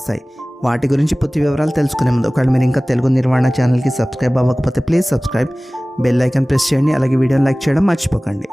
వస్తాయి. వాటి గురించి పూర్తి వివరాలు తెలుసుకునే ముందు ఒకవేళ మీరు ఇంకా తెలుగు నిర్వహణ ఛానల్కి సబ్స్క్రైబ్ అవ్వకపోతే please subscribe bell icon press చేయండి అలాగే వీడియోని లైక్ చేయడం మర్చిపోకండి.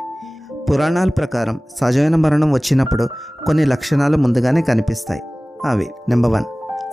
పురాణాల ప్రకారం సహజమైన మరణం వచ్చినప్పుడు కొన్ని లక్షణాలు ముందుగానే కనిపిస్తాయి. అవి నెంబర్ వన్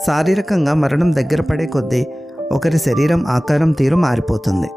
శారీరకంగా మరణం దగ్గర పడే కొద్దీ ఒకరి శరీరం ఆకారం తీరు మారిపోతుంది.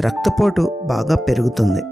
రక్తపోటు బాగా పెరుగుతుంది.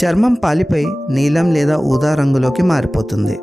చర్మం పాలిపై నీలం లేదా ఊదా రంగులోకి మారిపోతుంది.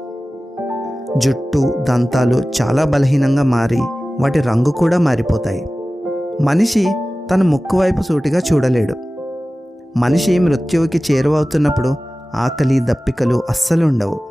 జుట్టు దంతాలు చాలా బలహీనంగా మారి వాటి రంగు కూడా మారిపోతాయి. మనిషి తన ముక్కు వైపు సూటిగా చూడలేడు. మనిషి మృత్యువుకి చేరువవుతున్నప్పుడు ఆకలి దప్పికలు అస్సలు ఉండవు.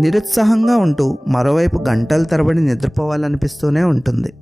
నిరుత్సాహంగా ఉంటూ మరోవైపు గంటల తరబడి నిద్రపోవాలనిపిస్తూనే ఉంటుంది.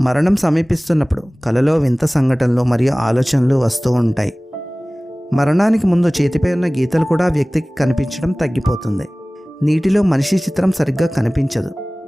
మరణం సమీపిస్తున్నప్పుడు కలలో వింత సంఘటనలు మరియు ఆలోచనలు వస్తూ ఉంటాయి. మరణానికి ముందు చేతిపై ఉన్న గీతలు కూడా వ్యక్తికి కనిపించడం తగ్గిపోతుంది. నీటిలో మనిషి చిత్రం సరిగ్గా కనిపించదు.